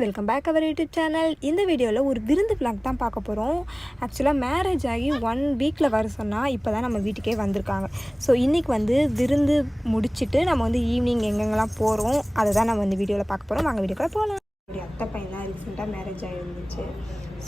Welcome back our YouTube channel இந்த வீடியோவில் ஒரு விருந்து vlog தான் பார்க்க போகிறோம் ஆக்சுவலாக மேரேஜ் ஆகி ஒன் வீக்கில் வர சொன்னால் இப்போ தான் நம்ம வீட்டுக்கே வந்திருக்காங்க. ஸோ இன்றைக்கி வந்து விருந்து முடிச்சுட்டு நம்ம வந்து ஈவினிங் எங்கெங்கெல்லாம் போகிறோம் அதை தான் நம்ம வந்து வீடியோவில் பார்க்க போகிறோம் வாங்க வீடியோக்குள்ளே போகலாம் என்னுடைய அத்தை பையன் தான் ரீசெண்டாக மேரேஜ் ஆகிருந்துச்சு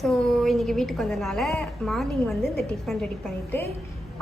ஸோ இன்றைக்கி வீட்டுக்கு வந்ததுனால மார்னிங் வந்து இந்த டிஃபன் ரெடி பண்ணிவிட்டு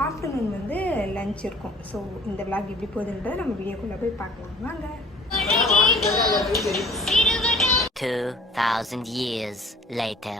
ஆஃப்டர்நூன் வந்து லஞ்ச் இருக்கும். ஸோ இந்த vlog எப்படி போகுதுன்றதை நம்ம வீடியோக்குள்ளே போய் பார்க்கலாம். வாங்க. 2,000 years later.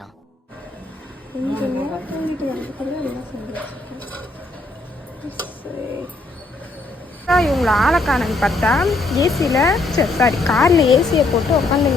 கொஞ்சம் நேரம் தூங்கிட்டு வரதுக்குள்ள எல்லாம் செஞ்சு இவங்களை ஆளக்கானங்க பார்த்தா ஏசியில் சரி சாரி காரில் ஏசியை போட்டு இருக்காங்க.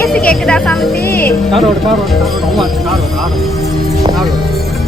ஏசி கேக்குதா சாமி காரோடு காரோடு காரோடு. அம்மா காரோடு காரோடு. காரோடு.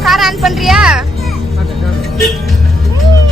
கார் ஆன் பண்றியா?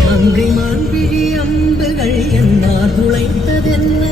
மங்கை மான்பிழி அம்புகள் என்னார் துளைத்ததென்ன?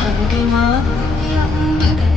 மங்கை மான்பிழி அம்புகள்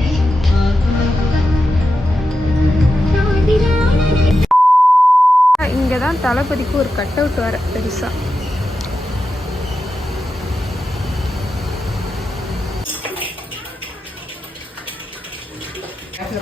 இங்கே தான் தளபதிக்கு ஒரு கட் அவுட் வர பெருசாக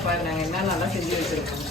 பாரு நாங்க என்ன நல்லா செஞ்சு வச்சிருக்கோம்.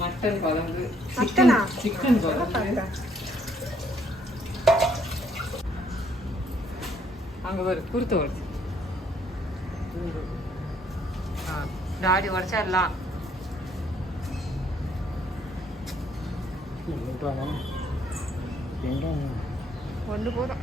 மட்டன் குழம்பு. மட்டனா? சிக்கன் குழம்பு. அங்க ஒரு குருத்த உடச்சு தாடி உடச்சா எல்லாம். ஒன்று போதும்.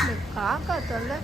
இந்த காக்கா தொல்லை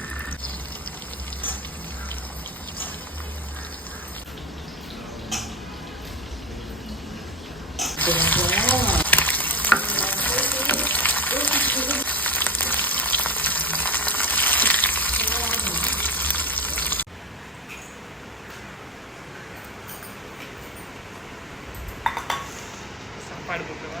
சாப்பாடு போட்டுவா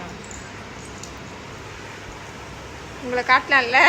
உங்களை காட்டலாம்ல?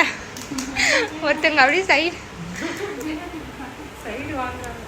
ஒருத்தங்க அப்படியே சைடு சைடு வாங்குறாங்க.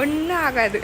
ஒன்றும் ஆகாது.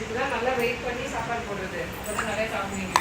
இதுதான் நல்லா வெயிட் பண்ணி சாப்பாடு போடுறது. அப்பதான் நிறைய சாப்பிடுவீங்க.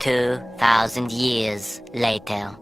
2,000 years later.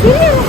Yeah.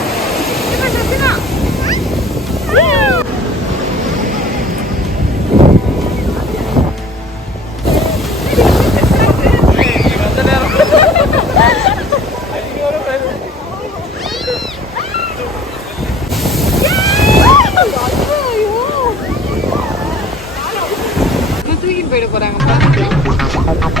Hasta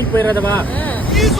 தண்ணிக்கு போயிடாதவா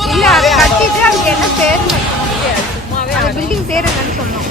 இல்ல அதை கட்டிட்டு அதுக்கு என்ன சேரணும் அந்த பில்டிங் சேருங்கன்னு சொன்னோம்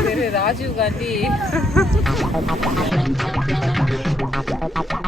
பேரு ராஜீவ் காந்தி.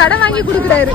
கடன் வாங்கி கொடுக்குறாரு.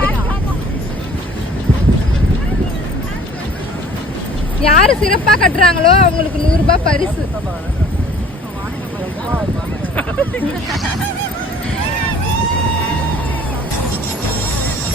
யாரு சிறப்பா கட்டுறாங்களோ அவங்களுக்கு நூறு ரூபாய் பரிசு.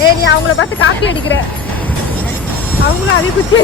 ஏ நீ அவங்கள பார்த்து காப்பி அடிக்கிற. அவங்களும் அதே குச்சி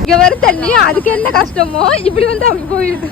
இங்க வர தண்ணி அதுக்கு என்ன கஷ்டமோ? இப்படி வந்து அப்படி போயிடுது.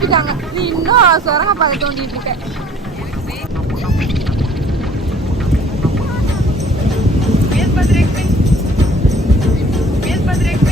எழுப்பிட்டாங்க நீ இன்னும் சுரங்க பாதை தோண்டிட்டு இருக்க.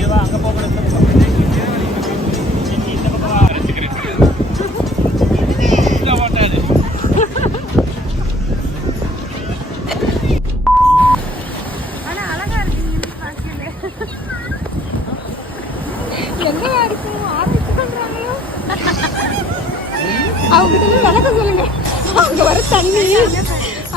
ஆனா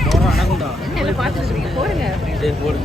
புத்துக்கொழி அனகுண்டா போடு.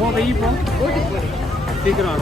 போ போ figure out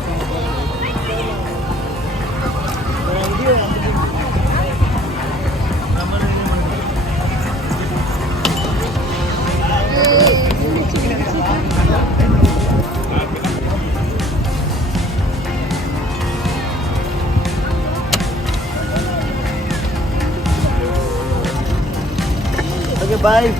Bye.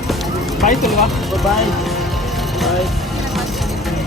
Bye,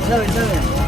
Bye-bye.